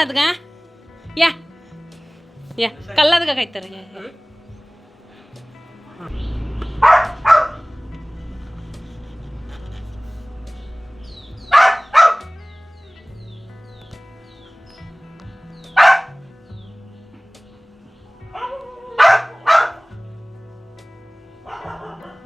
ಕಲ್ಲದ್ಗ ಯಾ ಯಾ ಕಲ್ಲದ್ಗ ಕಾಯ್ತಾರೆ ಯಾ ಯಾ.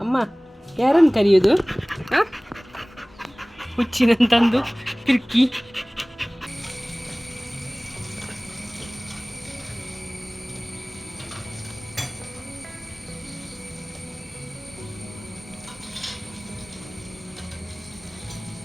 ಅಮ್ಮ ಯಾರನ್ನು ಕರೆಯೋದು ಹುಚ್ಚಿನಂತಂದು ಕಿರ್ಕಿ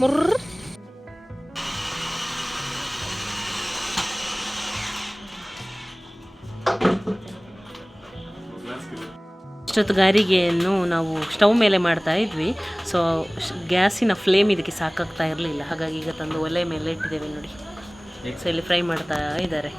ಮುರ್ರ್. ಇಷ್ಟೊತ್ತುಗಾರಿಗೆಯನ್ನು ನಾವು ಸ್ಟವ್ ಮೇಲೆ ಮಾಡ್ತಾ ಇದ್ವಿ. ಸೊ ಗ್ಯಾಸಿನ ಫ್ಲೇಮ್ ಇದಕ್ಕೆ ಸಾಕಾಗ್ತಾ ಇರಲಿಲ್ಲ. ಹಾಗಾಗಿ ಈಗ ತಂದು ಒಲೆ ಮೇಲೆ ಇಟ್ಟಿದ್ದೇವೆ ನೋಡಿ. ಸೊ ಇಲ್ಲಿ ಫ್ರೈ ಮಾಡ್ತಾ ಇದ್ದಾರೆ.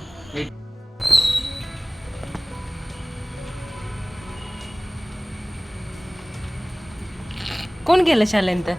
ಕೋನ್ಗೆಲ್ಲ ಶಾಲೆ ಅಂತ?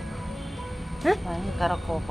ಭಯಂಕರ ಕೋಪ.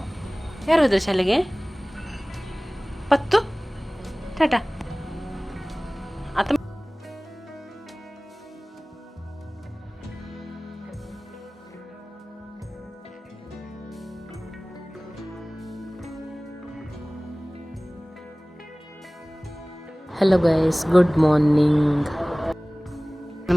ಯಾರು ಹೋದ್ರು ಶಾಲೆಗೆ? ಪತ್ತು? Tata? Hello guys good morning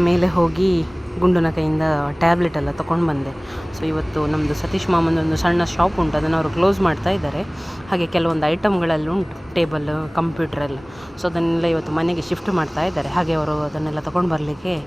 ಮೇಲೆ ಹೋಗಿ ಗುಂಡನ ಕೈಯಿಂದ ಟ್ಯಾಬ್ಲೆಟ್ ಎಲ್ಲ ತೊಗೊಂಡು ಬಂದೆ. ಸೊ ಇವತ್ತು ನಮ್ಮದು ಸತೀಶ್ ಮಾಮನ ಒಂದು ಸಣ್ಣ ಶಾಪ್ ಉಂಟು. ಅದನ್ನು ಅವರು ಕ್ಲೋಸ್ ಮಾಡ್ತಾ ಇದ್ದಾರೆ. ಹಾಗೆ ಕೆಲವೊಂದು ಐಟಮ್ಗಳೆಲ್ಲ ಉಂಟು. ಟೇಬಲ್ ಕಂಪ್ಯೂಟರ್ ಎಲ್ಲ. ಸೊ ಅದನ್ನೆಲ್ಲ ಇವತ್ತು ಮನೆಗೆ ಶಿಫ್ಟ್ ಮಾಡ್ತಾ ಇದ್ದಾರೆ. ಹಾಗೆ ಅವರು ಅದನ್ನೆಲ್ಲ ತೊಗೊಂಡು ಬರಲಿಕ್ಕೆ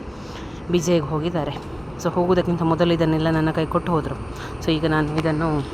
ಬಿಜೆಗೆ ಹೋಗಿದ್ದಾರೆ. ಸೊ ಹೋಗೋದಕ್ಕಿಂತ ಮೊದಲು ಇದನ್ನೆಲ್ಲ ನನ್ನ ಕೈ ಕೊಟ್ಟು ಹೋದರು. ಸೊ ಈಗ ನಾನು ಇದನ್ನು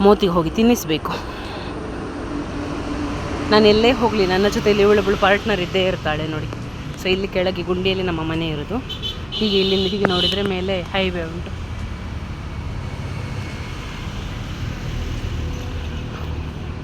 ಮೋತಿಗೆ ಹೋಗಿ ತಿನ್ನಿಸಬೇಕು. ನಾನು ಎಲ್ಲೇ ಹೋಗಲಿ, ನನ್ನ ಜೊತೆಯಲ್ಲಿ ಇವಳೊಬ್ಬಳು ಪಾರ್ಟ್ನರ್ ಇದ್ದೇ ಇರ್ತಾಳೆ ನೋಡಿ. ಸೊ ಇಲ್ಲಿ ಕೆಳಗೆ ಗುಂಡಿಯಲ್ಲಿ ನಮ್ಮ ಮನೆ ಇರೋದು. ಹೀಗೆ ಇಲ್ಲಿಂದ ಹೀಗೆ ನೋಡಿದರೆ ಮೇಲೆ ಹೈವೇ ಉಂಟು.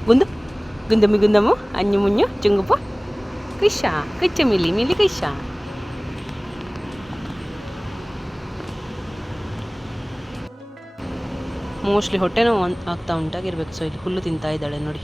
ಗುಂದು, ಗುಂದಮಿ, ಗುಂದಮು ಅಂಜು ಮುಂಜು ಚುಂಗುಪ ಕೃಷ ಕಚ್ಚ ಮಿಲಿ ಮಿಲಿ ಕೃಷ ಮೋಸ್ಟ್ಲಿ ಹೊಟ್ಟೆ ನೋವು ಆಗ್ತಾ ಉಂಟಾಗಿರ್ಬೇಕು ಸೊ ಇಲ್ಲಿ ಹುಲ್ಲು ತಿಂತಾ ಇದ್ದಾಳೆ ನೋಡಿ.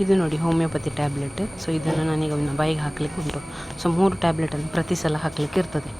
ಇದು ನೋಡಿ ಹೋಮಿಯೋಪತಿ ಟ್ಯಾಬ್ಲೆಟ್. ಸೊ ಇದನ್ನು ನಾನೀಗ ಅವನ ಬಾಯಿಗೆ ಹಾಕ್ಲಿಕ್ಕೆ ಉಂಟು. ಸೊ ಮೂರು ಟ್ಯಾಬ್ಲೆಟನ್ನು ಪ್ರತಿ ಸಲ ಹಾಕ್ಲಿಕ್ಕೆ ಇರ್ತದೆ.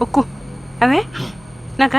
ಉಕ್ಕು ಅವೇ? ನಾಕ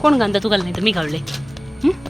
ಕೊಣ್ಗಂದ ತುಗಲ್ನಿದ್ದು ಅವಳೆ. ಹ್ಞೂ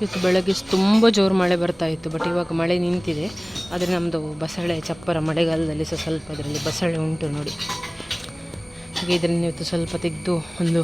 ಇವತ್ತು ಬೆಳಗ್ಗೆ ತುಂಬ ಜೋರು ಮಳೆ ಬರ್ತಾ ಇತ್ತು ಬಟ್ ಇವಾಗ ಮಳೆ ನಿಂತಿದೆ. ಆದರೆ ನಮ್ಮದು ಬಸಳೆ ಚಪ್ಪರ ಮಳೆಗಾಲದಲ್ಲಿ ಸಹ ಸ್ವಲ್ಪ ಅದರಲ್ಲಿ ಬಸಳೆ ಉಂಟು ನೋಡಿ. ಹಾಗೆ ಇದರಲ್ಲಿ ಇವತ್ತು ಸ್ವಲ್ಪ ತೆಗೆದು ಒಂದು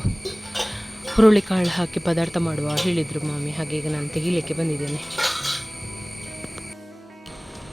ಹುರುಳಿ ಕಾಳು ಹಾಕಿ ಪದಾರ್ಥ ಮಾಡುವ ಹೇಳಿದರು ಮಾಮಿ. ಹಾಗೆ ಈಗ ನಾನು ತೆಗಿಲಿಕ್ಕೆ ಬಂದಿದ್ದೇನೆ.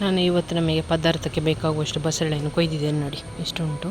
ನಾನು ಇವತ್ತು ನಮಗೆ ಪದಾರ್ಥಕ್ಕೆ ಬೇಕಾಗುವಷ್ಟು ಬಸಳೆಯನ್ನು ಕೊಯ್ದಿದ್ದೇನೆ ನೋಡಿ. ಎಷ್ಟು ಉಂಟು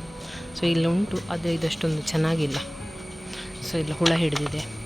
ಸೊ ಇಲ್ಲಿ ಉಂಟು, ಆದರೆ ಇದಷ್ಟೊಂದು ಚೆನ್ನಾಗಿಲ್ಲ. ಸೊ ಇಲ್ಲ ಹುಳ ಹಿಡಿದಿದೆ.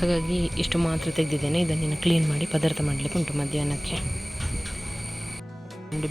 ಹಾಗಾಗಿ ಇಷ್ಟು ಮಾತ್ರ ತೆಗೆದಿದ್ದೇನೆ. ಇದನ್ನು ಕ್ಲೀನ್ ಮಾಡಿ ಪದಾರ್ಥ ಮಾಡಲಿಕ್ಕೆ ಉಂಟು ಮಧ್ಯಾಹ್ನಕ್ಕೆ.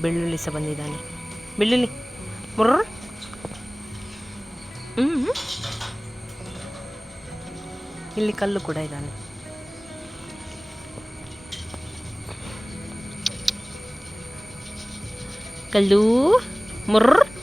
ಬೆಳ್ಳುಳ್ಳಿ ಸಹ ಬಂದಿದ್ದಾನೆ. ಬೆಳ್ಳುಳ್ಳಿ. ಮುರ್ರ ಹ್ಞೂ ಇಲ್ಲಿ ಕಲ್ಲು ಕೂಡ ಇದ್ದಾನೆ. ಕಲ್ಲು. ಮುರ್ರ್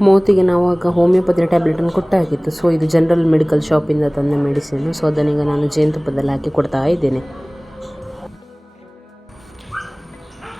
ಮೂತಿಗೆ ನಾವು ಆಗ ಹೋಮಿಯೋಪತಿ ಟ್ಯಾಬ್ಲೆಟನ್ನು ಕೊಟ್ಟಾಗಿತ್ತು ಸೊ ಇದು ಜನರಲ್ ಮೆಡಿಕಲ್ ಶಾಪಿಂದ ತಂದ ಮೆಡಿಸಿನ್ ಸೊ ಅದನ್ನೀಗ ನಾನು ಜೇನುತುಪ್ಪದಲ್ಲಿ ಹಾಕಿ ಕೊಡ್ತಾ ಇದ್ದೇನೆ.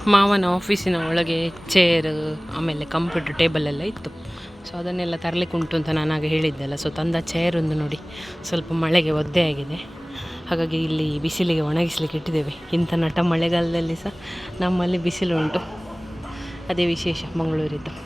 ಮಾವನ ಆಫೀಸಿನ ಒಳಗೆ ಚೇರ್ ಆಮೇಲೆ ಕಂಪ್ಯೂಟರ್ ಟೇಬಲ್ ಎಲ್ಲ ಇತ್ತು. ಸೊ ಅದನ್ನೆಲ್ಲ ತರಲಿಕ್ಕೆ ಉಂಟು ಅಂತ ನಾನು ಆಗ ಹೇಳಿದ್ದೆಲ್ಲ. ಸೊ ತಂದ ಚೇರ್ ಒಂದು ನೋಡಿ. ಸ್ವಲ್ಪ ಮಳೆಗೆ ಒದ್ದೆ ಆಗಿದೆ. ಹಾಗಾಗಿ ಇಲ್ಲಿ ಬಿಸಿಲಿಗೆ ಒಣಗಿಸ್ಲಿಕ್ಕೆ ಇಟ್ಟಿದ್ದೇವೆ. ಇಂಥ ನಟ ಮಳೆಗಾಲದಲ್ಲಿ ಸಹ ನಮ್ಮಲ್ಲಿ ಬಿಸಿಲು ಉಂಟು. ಅದೇ ವಿಶೇಷ, ಮಂಗಳೂರಿದ್ದು.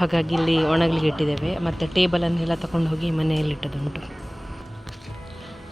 ಹಾಗಾಗಿ ಇಲ್ಲಿ ಒಣಗಲಿಕ್ಕೆ ಇಟ್ಟಿದ್ದೇವೆ. ಮತ್ತು ಟೇಬಲನ್ನೆಲ್ಲ ತಗೊಂಡು ಹೋಗಿ ಮನೆಯಲ್ಲಿ ಇಟ್ಟದುಂಟು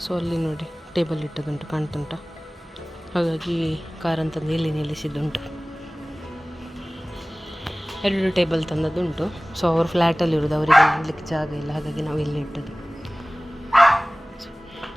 ಸೊ ಅಲ್ಲಿ ನೋಡಿ ಟೇಬಲ್ ಇಟ್ಟದುಂಟು ಕಾಣ್ತುಂಟ? ಹಾಗಾಗಿ ಕಾರನ್ನು ತಂದು ಇಲ್ಲಿ ನಿಲ್ಲಿಸಿದ್ದುಂಟು. ಎರಡು ಟೇಬಲ್ ತಂದದ್ದುಂಟು. ಸೊ ಅವರು ಫ್ಲ್ಯಾಟಲ್ಲಿ ಇರೋದು, ಅವರಿಗೆ ನಿಲ್ಲಕ್ಕೆ ಜಾಗ ಇಲ್ಲ. ಹಾಗಾಗಿ ನಾವು ಇಲ್ಲಿ ಇಟ್ಟದ್ದು.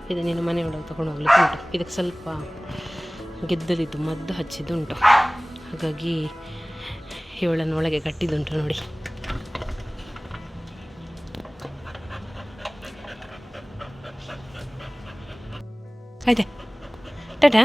ಇದು ನೀನು ಮನೆ ಒಳಗೆ ತಗೊಂಡು ಹೋಗ್ಲಿಕ್ಕೆ ಉಂಟು. ಇದಕ್ಕೆ ಸ್ವಲ್ಪ ಗೆದ್ದಲಿದ್ದು ಮದ್ದು ಹಚ್ಚಿದ್ದುಂಟು. ಹಾಗಾಗಿ ಇವಳನ್ನು ಒಳಗೆ ಕಟ್ಟಿದ್ದುಂಟು ನೋಡಿ. ಆಯ್ತಾ. ಟಾಟಾ.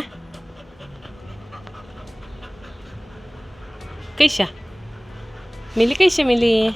ಕೈಶ. ಮಿಲಿ ಕೈಶ ಮಿಲಿ.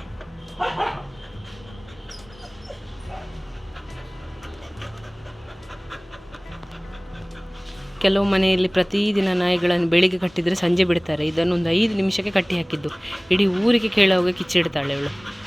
ಕೆಲವು ಮನೆಯಲ್ಲಿ ಪ್ರತಿದಿನ ನಾಯಿಗಳನ್ನು ಬೆಳಿಗ್ಗೆ ಕಟ್ಟಿದರೆ ಸಂಜೆ ಬಿಡ್ತಾರೆ. ಇದನ್ನು ಒಂದು ಐದು ನಿಮಿಷಕ್ಕೆ ಕಟ್ಟಿ ಹಾಕಿದ್ದು. ಇಡೀ ಊರಿಗೆ ಕೇಳೋವಾಗ ಕಿಚ್ಚಿಡ್ತಾಳೆ ಅವಳು.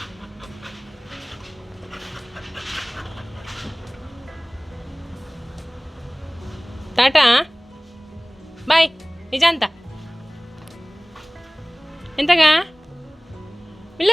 ಟಾಟಾ? ಬಾಯ್ ನಿಜ ಅಂತ. ಎಂತಗ? ಇಲ್ಲ?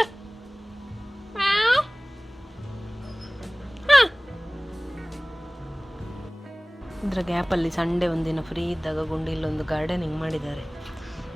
ಇದರ ಗ್ಯಾಪಲ್ಲಿ ಸಂಡೇ ಒಂದಿನ ಫ್ರೀ ಇದ್ದಾಗ ಗುಂಡಿಲ್ಲೊಂದು ಒಂದು ಗಾರ್ಡನಿಂಗ್ ಮಾಡಿದ್ದಾರೆ.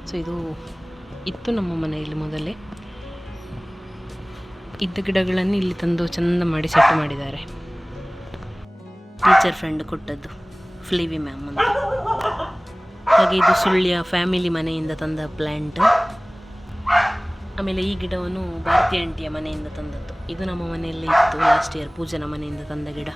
ಸೊ ಇದು ಇತ್ತು ನಮ್ಮ ಮನೆಯಲ್ಲಿ ಮೊದಲೇ. ಇದ್ದ ಗಿಡಗಳನ್ನು ಇಲ್ಲಿ ತಂದು ಚಂದ ಮಾಡಿ ಸೆಟ್ ಮಾಡಿದ್ದಾರೆ. ಟೀಚರ್ ಫ್ರೆಂಡ್ ಕೊಟ್ಟದ್ದು. ಫ್ಲೀವಿ ಮ್ಯಾಮ್ ಅಂತ ಹಾಗೆ ಇದು ಸುಳ್ಳಿಯ ಫ್ಯಾಮಿಲಿ ಮನೆಯಿಂದ ತಂದ ಪ್ಲ್ಯಾಂಟ್ ಆಮೇಲೆ ಈ ಗಿಡವನ್ನು ಭಾರತಿ ಆಂಟಿಯ ಮನೆಯಿಂದ ತಂದದ್ದು. ಇದು ನಮ್ಮ ಮನೆಯಲ್ಲಿ ಇತ್ತು ಲಾಸ್ಟ್ ಇಯರ್ ಪೂಜನ ಮನೆಯಿಂದ ತಂದ ಗಿಡ.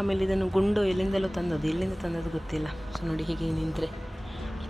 ಆಮೇಲೆ ಇದನ್ನು ಗುಂಡು ಎಲ್ಲಿಂದಲೂ ತಂದದ್ದು, ಎಲ್ಲಿಂದ ತಂದದ್ದು ಗೊತ್ತಿಲ್ಲ. ಸೊ ನೋಡಿ ಹೀಗೆ ನಿಂತರೆ.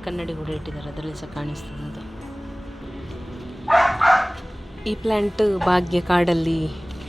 ಕನ್ನಡಿ ಕೂಡ ಇಟ್ಟಿದ್ದಾರೆ, ಅದರಲ್ಲಿ ಸಹ ಕಾಣಿಸ್ತದೆ ಅದು. ಈ ಪ್ಲ್ಯಾಂಟ್ ಭಾಗ್ಯ ಕಾಡಲ್ಲಿ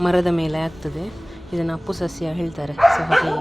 ಮರದ ಮೇಲೆ ಆಗ್ತದೆ. ಇದನ್ನು ಅಪ್ಪು ಸಸ್ಯ ಹೇಳ್ತಾರೆ. ಸೊ ಹಾಗೆ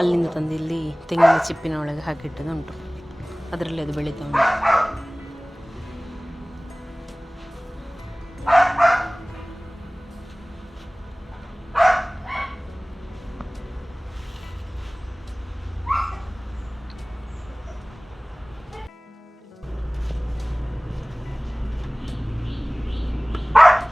ಅಲ್ಲಿಂದ ತಂದು ಇಲ್ಲಿ ತೆಂಗಿನ ಚಿಪ್ಪಿನ ಒಳಗೆ ಹಾಕಿಟ್ಟದುಂಟು ಅದರಲ್ಲಿ ಅದು ಬೆಳೀತಾ ಉಂಟು.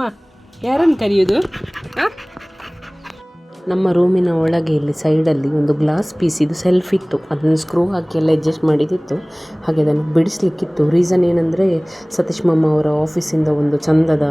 ಅಮ್ಮ, ಯಾರನ್ನು ಕರೆಯೋದು? ನಮ್ಮ ರೂಮಿನ ಒಳಗೆ ಇಲ್ಲಿ ಸೈಡಲ್ಲಿ ಒಂದು ಗ್ಲಾಸ್ ಪೀಸ್ ಇದು ಸೆಲ್ಫ್ ಇತ್ತು. ಅದನ್ನು ಸ್ಕ್ರೂ ಹಾಕಿ ಎಲ್ಲ ಅಡ್ಜಸ್ಟ್ ಮಾಡಿದ್ದಿತ್ತು ಹಾಗೆ ಅದನ್ನು ಬಿಡಿಸ್ಲಿಕ್ಕಿತ್ತು. ರೀಸನ್ ಏನಂದರೆ ಸತೀಶ್ ಮಾಮ ಅವರ ಆಫೀಸಿಂದ ಒಂದು ಚಂದದ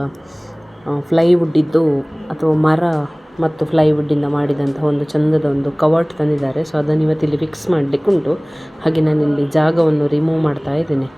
ಫ್ಲೈವುಡ್ ಇದ್ದು ಅಥವಾ ಮರ ಮತ್ತು ಫ್ಲೈವುಡ್ಡಿಂದ ಮಾಡಿದಂತಹ ಒಂದು ಚಂದದ ಒಂದು ಕವರ್ಟ್ ತಂದಿದ್ದಾರೆ. ಸೊ ಅದನ್ನು ಇವತ್ತಿಲ್ಲಿ ಫಿಕ್ಸ್ ಮಾಡಲಿಕ್ಕುಂಟು. ಹಾಗೆ ನಾನಿಲ್ಲಿ ಜಾಗವನ್ನು ರಿಮೂವ್ ಮಾಡ್ತಾ ಇದ್ದೇನೆ.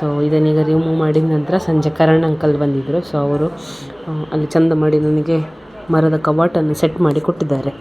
ಸೊ ಇದನ್ನೀಗ ರಿಮೂವ್ ಮಾಡಿದ ನಂತರ ಸಂಜೆ ಕರಣ್ ಅಂಕಲ್ ಬಂದಿದ್ದರು ಸೊ ಅವರು ಅಲ್ಲಿ ಚಂದ ಮಾಡಿ ನನಗೆ ಮರದ ಕವಾಟನ್ನು ಸೆಟ್ ಮಾಡಿ ಕೊಟ್ಟಿದ್ದಾರೆ.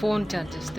ಫೋನ್ ಚಾರ್ಜಸ್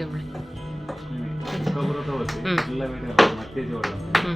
ಜೋಳ ಹ್ಞೂ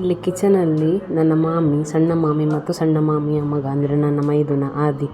ಇಲ್ಲಿ ಕಿಚನಲ್ಲಿ ನನ್ನ ಮಾಮಿ, ಸಣ್ಣ ಮಾಮಿ ಮತ್ತು ಸಣ್ಣ ಮಾಮಿಯ ಮಗ, ಅಂದರೆ ನನ್ನ ಮೈದುನ ಆದಿ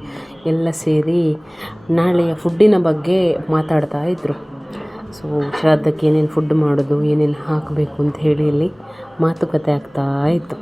ಎಲ್ಲ ಸೇರಿ ನಾಳೆಯ ಫುಡ್ಡಿನ ಬಗ್ಗೆ ಮಾತಾಡ್ತಾ ಇದ್ದರು ಸೊ ಶ್ರಾದ್ದಕ್ಕೆ ಏನೇನು ಫುಡ್ ಮಾಡೋದು, ಏನೇನು ಹಾಕಬೇಕು ಅಂತ ಹೇಳಿ ಇಲ್ಲಿ ಮಾತುಕತೆ ಆಗ್ತಾ ಇತ್ತು.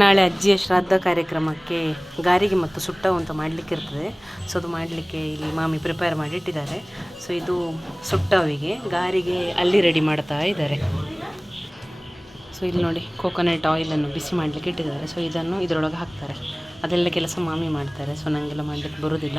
ನಾಳೆ ಅಜ್ಜಿಯ ಶ್ರಾದ್ದ ಕಾರ್ಯಕ್ರಮಕ್ಕೆ ಗಾರಿಗೆ ಮತ್ತು ಸುಟ್ಟವು ಅಂತ ಮಾಡಲಿಕ್ಕೆ ಇರ್ತದೆ ಸೊ ಅದು ಮಾಡಲಿಕ್ಕೆ ಇಲ್ಲಿ ಮಾಮಿ ಪ್ರಿಪೇರ್ ಮಾಡಿ ಇಟ್ಟಿದ್ದಾರೆ ಸೊ ಇದು ಸುಟ್ಟವಿಗೆ, ಗಾರಿಗೆ ಅಲ್ಲಿ ರೆಡಿ ಮಾಡ್ತಾ ಇದ್ದಾರೆ. ಸೊ ಇಲ್ಲಿ ನೋಡಿ ಕೋಕೋನಟ್ ಆಯಿಲನ್ನು ಬಿಸಿ ಮಾಡಲಿಕ್ಕೆ ಇಟ್ಟಿದ್ದಾರೆ. ಸೊ ಇದನ್ನು ಇದರೊಳಗೆ ಹಾಕ್ತಾರೆ. ಅದೆಲ್ಲ ಕೆಲಸ ಮಾಮಿ ಮಾಡ್ತಾರೆ. ಸೊ ನನಗೆಲ್ಲ ಮಾಡಲಿಕ್ಕೆ ಬರೋದಿಲ್ಲ.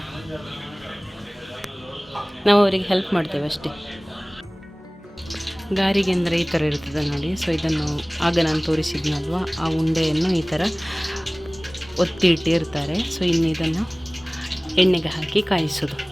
ನಾವು ಅವರಿಗೆ ಹೆಲ್ಪ್ ಮಾಡ್ತೇವೆ ಅಷ್ಟೇ. ಗಾರಿಗೆ ಅಂದರೆ ಈ ಥರ ಇರ್ತದೆ ನೋಡಿ. ಸೊ ಇದನ್ನು ಆಗ ನಾನು ತೋರಿಸಿದ್ನಲ್ವ? ಆ ಉಂಡೆಯನ್ನು ಈ ಥರ ಒತ್ತಿ ಇಟ್ಟಿರ್ತಾರೆ. ಸೊ ಇನ್ನು ಇದನ್ನು ಎಣ್ಣೆಗೆ ಹಾಕಿ ಕಾಯಿಸೋದು.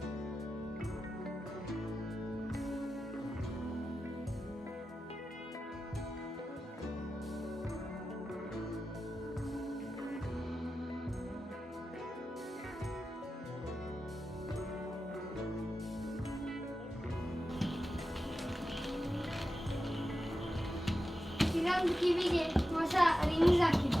ಇನ್ನೊಂದು ಕಿವಿಗೆ ಹೊಸ ರಿಂಗ್ಸ್ ಹಾಕಿದ್ದು.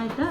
ಆಯ್ತಾ?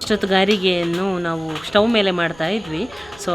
ಇಷ್ಟೊತ್ತು ಗಾರಿಗೆಯನ್ನು ನಾವು ಸ್ಟವ್ ಮೇಲೆ ಮಾಡ್ತಾ ಇದ್ವಿ. ಸೊ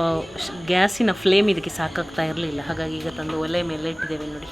ಗ್ಯಾಸಿನ ಫ್ಲೇಮ್ ಇದಕ್ಕೆ ಸಾಕಾಗ್ತಾ ಇರಲಿಲ್ಲ. ಹಾಗಾಗಿ ಈಗ ತಂದು ಒಲೆ ಮೇಲೆ ಇಟ್ಟಿದ್ದೇವೆ ನೋಡಿ.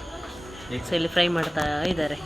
ಸೊ ಇಲ್ಲಿ ಫ್ರೈ ಮಾಡ್ತಾ ಇದ್ದಾರೆ.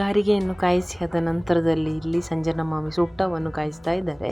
ಗಾರಿಗೆಯನ್ನು ಕಾಯಿಸಿ ಆದ ನಂತರದಲ್ಲಿ ಇಲ್ಲಿ ಸಂಜನ ಮಾಮಿ ಸುಟ್ಟವನ್ನು ಕಾಯಿಸ್ತಾ ಇದ್ದಾರೆ.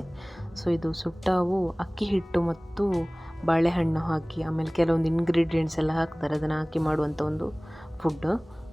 ಸೊ ಇದು ಸುಟ್ಟವು ಅಕ್ಕಿ ಹಿಟ್ಟು ಮತ್ತು ಬಾಳೆಹಣ್ಣು ಹಾಕಿ, ಆಮೇಲೆ ಕೆಲವೊಂದು ಇಂಗ್ರೀಡಿಯೆಂಟ್ಸ್ ಎಲ್ಲ ಹಾಕ್ತಾರೆ. ಅದನ್ನು ಹಾಕಿ ಮಾಡುವಂಥ ಒಂದು ಫುಡ್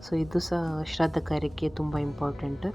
ಸೊ ಇದು ಸಹ ಶ್ರಾದ್ದ ಕಾರ್ಯಕ್ಕೆ ತುಂಬ ಇಂಪಾರ್ಟೆಂಟ್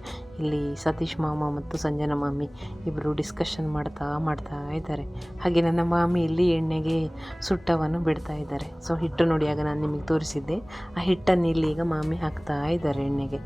ಇಲ್ಲಿ ಸತೀಶ್ ಮಾಮ ಮತ್ತು ಸಂಜನ ಮಾಮಿ ಇಬ್ಬರು ಡಿಸ್ಕಷನ್ ಮಾಡ್ತಾ ಮಾಡ್ತಾ ಇದ್ದಾರೆ. ಹಾಗೆ ನನ್ನ ಮಾಮಿ ಇಲ್ಲಿ ಎಣ್ಣೆಗೆ ಸುಟ್ಟವನ್ನು ಬಿಡ್ತಾ ಇದ್ದಾರೆ. ಸೊ ಹಿಟ್ಟು ನೋಡಿಯಾಗ ನಾನು ನಿಮಗೆ ತೋರಿಸಿದ್ದೆ. ಆ ಹಿಟ್ಟನ್ನು ಇಲ್ಲಿ ಈಗ ಮಾಮಿ ಹಾಕ್ತಾ ಇದ್ದಾರೆ ಎಣ್ಣೆಗೆ.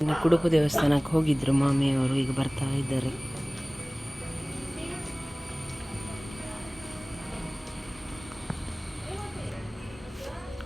ಇನ್ನು ಕುಡುಪು ದೇವಸ್ಥಾನಕ್ಕೆ ಹೋಗಿದ್ರು. ಮಾಮಿಯವರು ಈಗ ಬರ್ತಾ ಇದ್ದಾರೆ.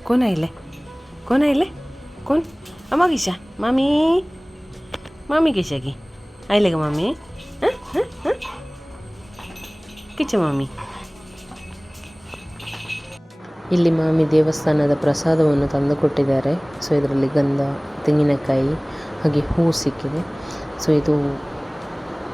ಕೋನ ಇಲ್ಲೇ? ಕೋನ ಇಲ್ಲೇ? ಕೋನ್? ಅಮ್ಮ ಗಿಶ ಮಾಮಿ? ಮಾಮಿ ಗೀಶಾಗಿ ಆಯ್ಲೆಗ ಮಾಮಿ. ಹಾಂ ಕಿಚ್ಚ ಮಾಮಿ. ಇಲ್ಲಿ ಮಾಮಿ ದೇವಸ್ಥಾನದ ಪ್ರಸಾದವನ್ನು ತಂದುಕೊಟ್ಟಿದ್ದಾರೆ ಸೊ, ಇದರಲ್ಲಿ ಗಂಧ, ತೆಂಗಿನಕಾಯಿ ಹಾಗೆ ಹೂ ಸಿಕ್ಕಿದೆ. ಸೊ ಇದು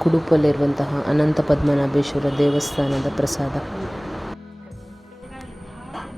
ಕುಡುಪಲ್ಲಿರುವಂತಹ ಅನಂತ ಪದ್ಮನಾಭೇಶ್ವರ ದೇವಸ್ಥಾನದ ಪ್ರಸಾದ.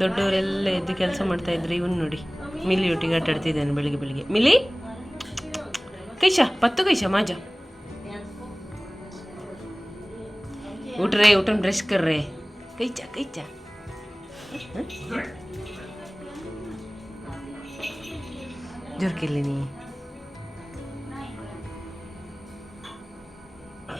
ದೊಡ್ಡವರೆಲ್ಲ ಎದ್ದು ಕೆಲಸ ಮಾಡ್ತಾ ಇದ್ರಿ. ಇವನು ನೋಡಿ, ಮಿಲಿ ಒಟ್ಟಿಗೆ ಆಟ ಆಡ್ತಿದ್ದಾನೆ ಬೆಳಿಗ್ಗೆ ಬೆಳಿಗ್ಗೆ. ಮಿಲಿ ಕೈಶ ಪತ್ತು ಕೈಶ ಮಾಜ. ಊಟ್ರೆ ಉಟನ್ ಡ್ರೆಸ್ ಕರ್ರೆ. ಕೈಚ ಕೈಚ. ಜೋರ್ಕಿಲ್ಲಿ ನೀ.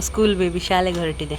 ಸ್ಕೂಲ್ ಬೇಬಿ ಶಾಲೆಗೆ ಹೊರಟಿದೆ.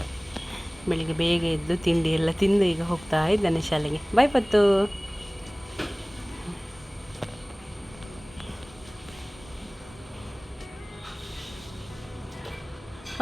ಬೆಳಿಗ್ಗೆ ಬೇಗ ಎದ್ದು ತಿಂಡಿ ಎಲ್ಲ ತಿಂದು ಈಗ ಹೋಗ್ತಾ ಇದ್ದಾನೆ ಶಾಲೆಗೆ. ಬಾಯ್ ಪತ್ತು.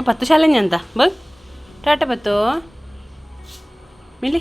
ಪತ್ತು ಶಾಲೆ ಅಂತ? ಬಗ್ ಟಾಟಾ ಪತ್ತು. ಮಿಲಿ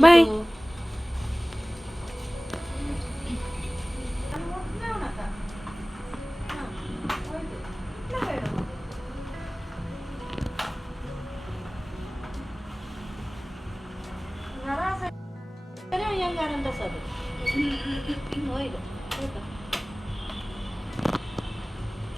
ಬಾಯ್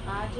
आज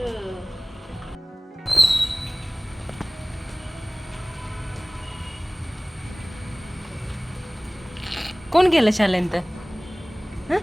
कोण गेलं शाळेंत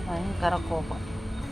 ಭಯಂಕರ ಕೋಪ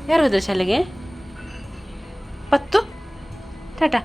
ಯಾರು ಹೋದ್ರು ಶಾಲೆಗೆ ಪತ್ತು ಟಾಟಾ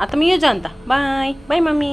ಆತ ಮಿಯೂಜ ಅಂತ ಬಾಯ್ ಬಾಯ್ ಮಮ್ಮಿ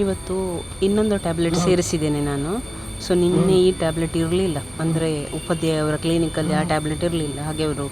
ಇವತ್ತು ಇನ್ನೊಂದು ಟ್ಯಾಬ್ಲೆಟ್ ಸೇರಿಸಿದ್ದೇನೆ ನಾನು. ಸೊ ನಿನ್ನೆ ಈ ಟ್ಯಾಬ್ಲೆಟ್ ಇರಲಿಲ್ಲ. ಅಂದರೆ ಉಪಾಧ್ಯಾಯ ಅವರ ಕ್ಲಿನಿಕಲ್ಲಿ ಆ ಟ್ಯಾಬ್ಲೆಟ್ ಇರಲಿಲ್ಲ. ಹಾಗೆ ಅವರು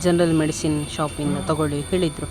ಜನರಲ್ ಮೆಡಿಸಿನ್ ಶಾಪಿಂದ ತಗೊಳ್ಳಿ ಹೇಳಿದರು.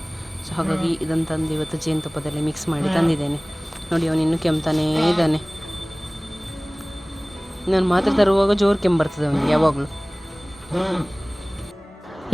ಸೊ ಹಾಗಾಗಿ ಇದನ್ನು ತಂದು ಇವತ್ತು ಜೇನುತುಪ್ಪದಲ್ಲಿ ಮಿಕ್ಸ್ ಮಾಡಿ ತಂದಿದ್ದೇನೆ. ನೋಡಿ ಅವನು ಇನ್ನೂ ಕೆಮ್ತಾನೇ ಇದ್ದಾನೆ. ನಾನು ಮಾತ್ರೆ ತರುವಾಗ ಜೋರು ಕೆಮ್ಮು ಬರ್ತದೆ ಅವನಿಗೆ ಯಾವಾಗಲೂ.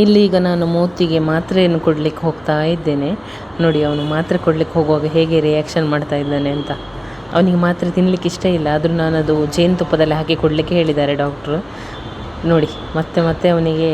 ಇಲ್ಲಿ ಈಗ ನಾನು ಮೂತಿಗೆ ಮಾತ್ರೆಯನ್ನು ಕೊಡಲಿಕ್ಕೆ ಹೋಗ್ತಾ ಇದ್ದೇನೆ. ನೋಡಿ, ಅವನು ಮಾತ್ರೆ ಕೊಡಲಿಕ್ಕೆ ಹೋಗುವಾಗ ಹೇಗೆ ರಿಯಾಕ್ಷನ್ ಮಾಡ್ತಾ ಇದ್ದಾನೆ ಅಂತ. ಅವನಿಗೆ ಮಾತ್ರೆ ತಿನ್ನಲಿಕ್ಕೆ ಇಷ್ಟ ಇಲ್ಲ. ಆದರೂ ನಾನು ಅದು ಜೇನುತುಪ್ಪದಲ್ಲಿ ಹಾಕಿ ಕೊಡಲಿಕ್ಕೆ ಹೇಳಿದ್ದಾರೆ ಡಾಕ್ಟ್ರು ನೋಡಿ, ಮತ್ತೆ ಮತ್ತೆ ಅವನಿಗೆ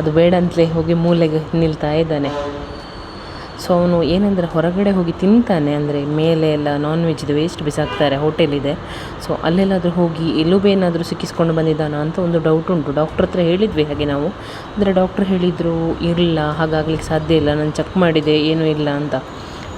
ಅದು ಬೇಡ ಅಂತಲೇ ಹೋಗಿ ಮೂಲೆಗೆ ನಿಲ್ತಾ ಇದ್ದಾನೆ. ಸೊ ಅವನು ಏನಂದರೆ ಹೊರಗಡೆ ಹೋಗಿ ತಿಂತಾನೆ, ಅಂದರೆ ಮೇಲೆ ಎಲ್ಲ ನಾನ್ ವೆಜ್ದು ವೇಸ್ಟ್ ಬಿಸಾಕ್ತಾರೆ ಹೋಟೆಲ್ ಇದೆ. ಸೊ ಅಲ್ಲೆಲ್ಲಾದರೂ ಹೋಗಿ ಎಲುಬೇನಾದರೂ ಸಿಕ್ಕಿಸ್ಕೊಂಡು ಬಂದಿದ್ದಾನ ಅಂತ ಒಂದು ಡೌಟ್ ಉಂಟು. ಡಾಕ್ಟ್ರ್ ಹತ್ರ ಹೇಳಿದ್ವಿ ಹಾಗೆ ನಾವು. ಅಂದರೆ ಡಾಕ್ಟ್ರ್ ಹೇಳಿದರು ಇರಲಿಲ್ಲ ಹಾಗಾಗ್ಲಿಕ್ಕೆ ಸಾಧ್ಯ ಇಲ್ಲ, ನಾನು ಚೆಕ್ ಮಾಡಿದೆ, ಏನೂ ಇಲ್ಲ ಅಂತ.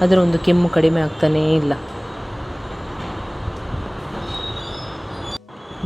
ಅದರ ಒಂದು ಕೆಮ್ಮು ಕಡಿಮೆ ಆಗ್ತಾನೇ ಇಲ್ಲ.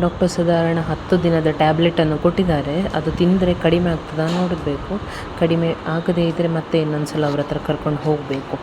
ಡಾಕ್ಟರ್ ಸಾಧಾರಣ ಹತ್ತು ದಿನದ ಟ್ಯಾಬ್ಲೆಟನ್ನು ಕೊಟ್ಟಿದ್ದಾರೆ. ಅದು ತಿಂದರೆ ಕಡಿಮೆ ಆಗ್ತದಾ ನೋಡಬೇಕು. ಕಡಿಮೆ ಆಗದೇ ಇದ್ದರೆ ಮತ್ತೆ ಇನ್ನೊಂದು ಸಲ ಅವ್ರ ಹತ್ರ ಕರ್ಕೊಂಡು ಹೋಗಬೇಕು.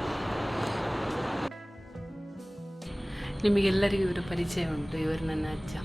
ನಿಮಗೆಲ್ಲರಿಗೂ ಇವರ ಪರಿಚಯ ಉಂಟು. ಇವರು ನನ್ನ ಅಜ್ಜ.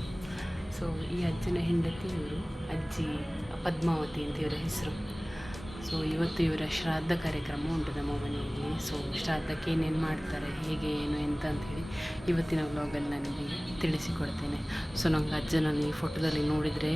ಸೊ ಈ ಅಜ್ಜನ ಹೆಂಡತಿ ಇವರು. ಅಜ್ಜಿ ಪದ್ಮಾವತಿ ಅಂತ ಇವರ ಹೆಸರು. ಸೊ ಇವತ್ತು ಇವರ ಶ್ರಾದ್ದ ಕಾರ್ಯಕ್ರಮ ಉಂಟು ನಮ್ಮ ಮನೆಯಲ್ಲಿ. ಸೊ ಶ್ರಾದ್ದಕ್ಕೆ ಏನೇನು ಮಾಡ್ತಾರೆ, ಹೇಗೆ, ಏನು, ಎಂತ ಅಂತೇಳಿ ಇವತ್ತಿನ ವ್ಲಾಗಲ್ಲಿ ನಾನು ನಿಮಗೆ ತಿಳಿಸಿಕೊಡ್ತೇನೆ. ಸೊ ನಂಗೆ ಅಜ್ಜನಲ್ಲಿ ಈ ಫೋಟೋದಲ್ಲಿ ನೋಡಿದರೆ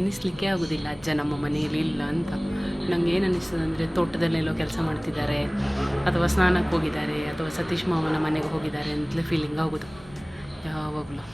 ಎನಿಸ್ಲಿಕ್ಕೆ ಆಗೋದಿಲ್ಲ, ಅಜ್ಜ ನಮ್ಮ ಮನೆಯಲ್ಲಿ ಇಲ್ಲ ಅಂತ. ನಂಗೆ ಏನು ಅನ್ನಿಸ್ತದೆ ಅಂದರೆ ತೋಟದಲ್ಲೆಲ್ಲೋ ಕೆಲಸ ಮಾಡ್ತಿದ್ದಾರೆ, ಅಥವಾ ಸ್ನಾನಕ್ಕೆ ಹೋಗಿದ್ದಾರೆ, ಅಥವಾ ಸತೀಶ್ ಮಾವನ ಮನೆಗೆ ಹೋಗಿದ್ದಾರೆ ಅಂತಲೇ ಫೀಲಿಂಗ್ ಆಗೋದು ಯಾವಾಗಲೂ.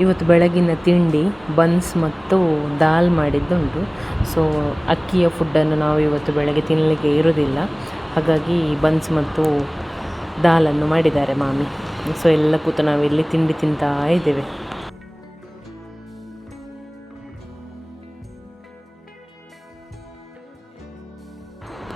ಇವತ್ತು ಬೆಳಗಿನ ತಿಂಡಿ, ಬನ್ಸ್ ಮತ್ತು ದಾಲ್ ಮಾಡಿದ್ದುಂಟು. ಸೊ ಅಕ್ಕಿಯ ಫುಡ್ಡನ್ನು ನಾವು ಇವತ್ತು ಬೆಳಗ್ಗೆ ತಿನ್ನಲಿಕ್ಕೆ ಇರುವುದಿಲ್ಲ. ಹಾಗಾಗಿ ಬನ್ಸ್ ಮತ್ತು ದಾಲನ್ನು ಮಾಡಿದ್ದಾರೆ ಮಾಮಿ. ಸೊ ಎಲ್ಲ ಕೂತು ನಾವಿಲ್ಲಿ ತಿಂಡಿ ತಿಂತಾ ಇದ್ದೇವೆ.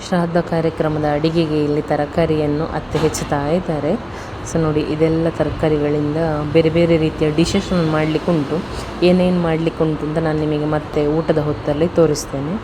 ಶ್ರಾದ್ದ ಕಾರ್ಯಕ್ರಮದ ಅಡಿಗೆಗೆ ಇಲ್ಲಿ ತರಕಾರಿಯನ್ನು ಅತ್ತೆ ಹೆಚ್ಚುತ್ತಾ ಇದ್ದಾರೆ. ಸೊ ನೋಡಿ, ಇದೆಲ್ಲ ತರಕಾರಿಗಳಿಂದ ಬೇರೆ ಬೇರೆ ರೀತಿಯ ಡಿಶಸ್ ಮಾಡಲಿಕ್ಕೆ ಉಂಟು. ಏನೇನು ಮಾಡಲಿಕ್ಕೆ ಉಂಟು ಅಂತ ನಾನು ನಿಮಗೆ ಮತ್ತೆ ಊಟದ ಹೊತ್ತಲ್ಲಿ ತೋರಿಸ್ತೇನೆ.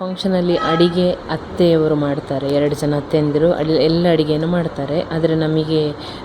ಫಂಕ್ಷನಲ್ಲಿ ಅಡಿಗೆ ಅತ್ತೆಯವರು ಮಾಡ್ತಾರೆ. ಎರಡು ಜನ ಅತ್ತೆಯಂದಿರು ಅಡಿ, ಎಲ್ಲ ಅಡಿಗೆಯನ್ನು ಮಾಡ್ತಾರೆ. ಆದರೆ ನಮಗೆ,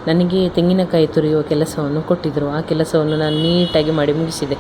ನನಗೆ ತೆಂಗಿನಕಾಯಿ ತುರಿಯುವ ಕೆಲಸವನ್ನು ಕೊಟ್ಟಿದ್ದರು ಆ ಕೆಲಸವನ್ನು ನಾನು ನೀಟಾಗಿ ಮಾಡಿ ಮುಗಿಸಿದೆ.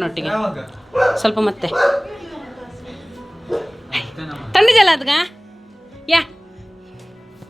ನೊಟ್ಟಿಗೆ ಸ್ವಲ್ಪ ಮತ್ತೆ ತಂಡಿದಲ್ಲ ಅದ್ಗ ಯಾ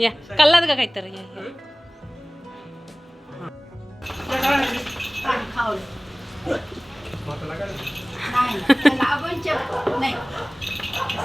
ಯಾ ಕಲ್ಲದ್ಗ ಕಾಯ್ತಾರೆ ಯಾ ಯಾ. नाही त्याला आपण चप नाही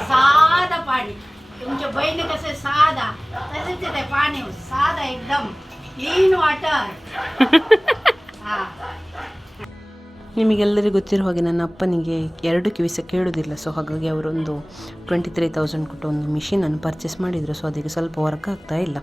साधा पाणी तुमच्या बहिणी कसे साधा तसेच ते पाणी साधा एकदम क्लीन वाटर हा ನಿಮಗೆಲ್ಲರಿಗೂ ಗೊತ್ತಿರೋ ಹಾಗೆ ನನ್ನ ಅಪ್ಪನಿಗೆ ಎರಡು ಕಿವಿಸ ಕೇಳೋದಿಲ್ಲ. ಸೊ ಹಾಗಾಗಿ ಅವರೊಂದು ಟ್ವೆಂಟಿ ತ್ರೀ ತೌಸಂಡ್ ಕೊಟ್ಟು ಒಂದು ಮಿಷಿನನ್ನು ಪರ್ಚೇಸ್ ಮಾಡಿದರು. ಸೊ ಅದಕ್ಕೆ ಸ್ವಲ್ಪ ವರ್ಕ್ ಆಗ್ತಾ ಇಲ್ಲ.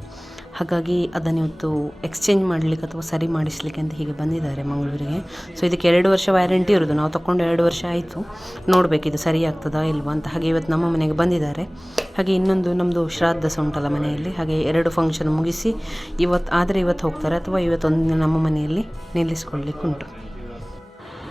ಹಾಗಾಗಿ ಅದನ್ನು ಇವತ್ತು ಎಕ್ಸ್ಚೇಂಜ್ ಮಾಡಲಿಕ್ಕೆ ಅಥವಾ ಸರಿ ಮಾಡಿಸ್ಲಿಕ್ಕೆ ಅಂತ ಹೀಗೆ ಬಂದಿದ್ದಾರೆ ಮಂಗಳೂರಿಗೆ. ಸೊ ಇದಕ್ಕೆ ಎರಡು ವರ್ಷ ವ್ಯಾರಂಟಿ ಇರೋದು. ನಾವು ತೊಗೊಂಡು ಎರಡು ವರ್ಷ ಆಯಿತು. ನೋಡಬೇಕು ಇದು ಸರಿ ಆಗ್ತದಾ ಇಲ್ವಾ ಅಂತ. ಹಾಗೆ ಇವತ್ತು ನಮ್ಮ ಮನೆಗೆ ಬಂದಿದ್ದಾರೆ. ಹಾಗೆ ಇನ್ನೊಂದು ನಮ್ಮದು ಶ್ರಾದ್ದ ಸಹ ಉಂಟಲ್ಲ ಮನೆಯಲ್ಲಿ. ಹಾಗೆ ಎರಡು ಫಂಕ್ಷನ್ ಮುಗಿಸಿ ಇವತ್ತು ಆದರೆ ಇವತ್ತು ಹೋಗ್ತಾರೆ ಅಥವಾ ಇವತ್ತೊಂದು ನಮ್ಮ ಮನೆಯಲ್ಲಿ ನಿಲ್ಲಿಸ್ಕೊಳ್ಳಿಕ್ಕೆ ಉಂಟು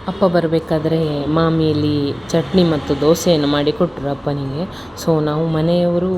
ಅಪ್ಪ ಬರಬೇಕಾದ್ರೆ ಮಾಮಿಯಲ್ಲಿ ಚಟ್ನಿ ಮತ್ತು ದೋಸೆಯನ್ನು ಮಾಡಿ ಕೊಟ್ಟರು ಅಪ್ಪನಿಗೆ. ಸೊ ನಾವು ಮನೆಯವರು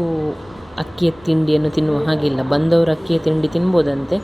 ಅಕ್ಕಿಯ ತಿಂಡಿಯನ್ನು ತಿನ್ನುವ ಹಾಗಿಲ್ಲ. ಬಂದವರು ಅಕ್ಕಿಯ ತಿಂಡಿ ತಿನ್ಬೋದಂತೆ.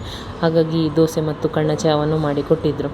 ಹಾಗಾಗಿ ದೋಸೆ ಮತ್ತು ಕಣ್ಣ ಚಾವನ್ನು ಮಾಡಿ ಕೊಟ್ಟಿದ್ದರು